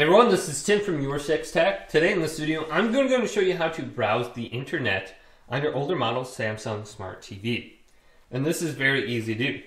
Hey everyone, this is Tim from Your Six Tech. Today in this video, I'm going to show you how to browse the internet on your older model Samsung Smart TV. And this is very easy to do.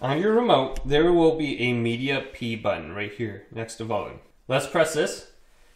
On your remote, there will be a Media P button right here next to volume. Let's press this,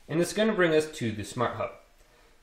and it's going to bring us to the Smart Hub.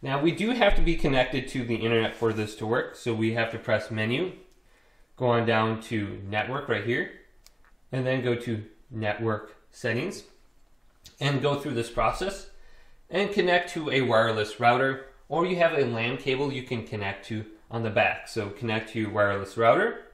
Now we do have to be connected to the internet for this to work, so we have to press Menu, go on down to Network right here, and then go to Network Settings and go through this process and connect to a wireless router or you have a LAN cable you can connect to on the back. So connect to your wireless router,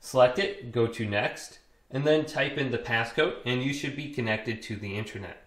select it, go to next, and then type in the passcode and you should be connected to the internet.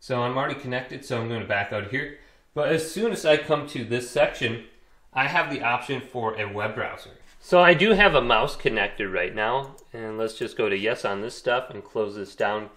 So I'm already connected, so I'm going to back out here. But as soon as I come to this section, I have the option for a web browser. So I do have a mouse connected right now, and let's just go to yes on this stuff and close this down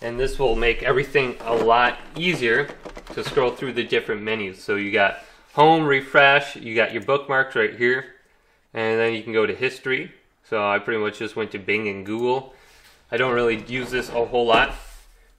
and this will make everything a lot easier to scroll through the different menus. So you got home, refresh, you got your bookmarks right here, and then you can go to history. So I pretty much just went to Bing and Google. I don't really use this a whole lot.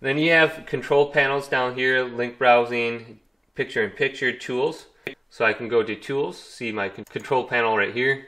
Then you have control panels down here, link browsing, picture in picture, tools. So I can go to tools, see my control panel right here.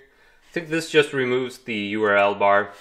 I think this just removes the URL bar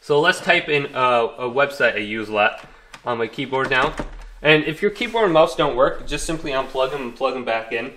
so let's type in a, a website I use a lot on my keyboard now. And if your keyboard and mouse don't work, just simply unplug them and plug them back in.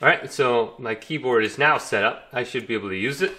Alright, so my keyboard is now set up. I should be able to use it.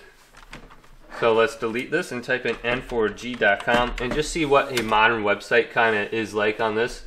So let's delete this and type in n4g.com and just see what a modern website kind of is like on this.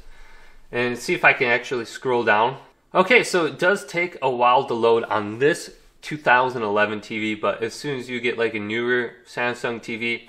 And see if I can actually scroll down. Okay, so it does take a while to load on this 2011 TV, but as soon as you get like a newer Samsung TV,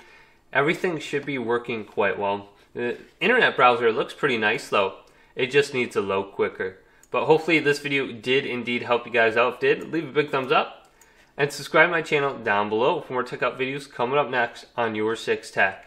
everything should be working quite well. The internet browser looks pretty nice though. It just needs to load quicker. But hopefully this video did indeed help you guys out. If did, leave a big thumbs up and subscribe my channel down below for more tech up videos coming up next on Your 6 Tech.